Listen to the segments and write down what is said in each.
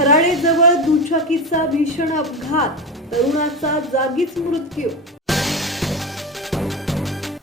खराळेजवळ दुचाकीचा भीषण अपघात. तरुणाचा जागीच मृत्यू.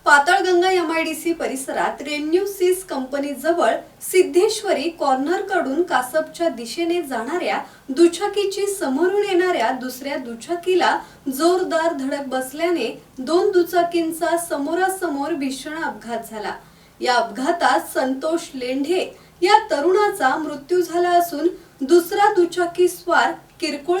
पाताळगंगा एमआयडीसी परिसरात रेन्यू सीस कंपनी जवळ सिद्धेश्वरी कॉर्नरकडून कासपच्या दिशेने जाणाऱ्या दुचाकीची समोरून येणाऱ्या दुसऱ्या दुचाकीला जोरदार धडक बसल्याने दोन दुचाकींचा समोरासमोर भीषण अपघात झाला. या अपघातात संतोष लेंढे या तरुणाचा मृत्यू झाला असून दुसरा दुचाकी स्वार किरकोळ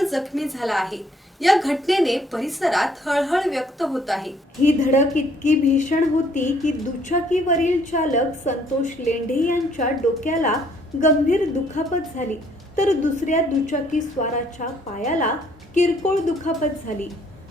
जखमी झाला आहे. या घटनेने परिसरात हळहळ व्यक्त होत आहे. ही धडक इतकी भीषण होती की दुचाकीवरील चालक संतोष लेंढे यांच्या डोक्याला गंभीर दुखापत झाली तर दुसऱ्या दुचाकी स्वाराच्या पायाला किरकोळ दुखापत झाली.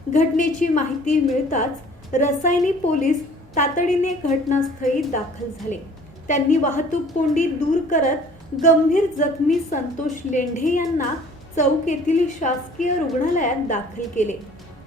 घटनेची माहिती मिळताच रसायनी पोलीस तातडीने घटनास्थळी दाखल झाले. त्यांनी वाहतूक कोंडी दूर करत गंभीर जखमी संतोष लेंढे यांना चौक येथील शासकीय रुग्णालयात दाखल केले.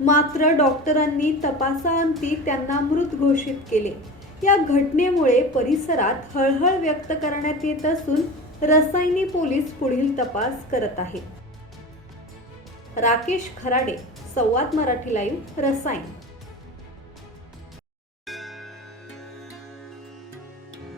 मात्र डॉक्टरांनी तपासाअंती त्यांना मृत घोषित केले. या घटनेमुळे परिसरात हळहळ व्यक्त करण्यात येत असून रसायनी पोलीस पुढील तपास करत आहेत. राकेश खराडे संवाद मराठी लाईव्ह रसायन.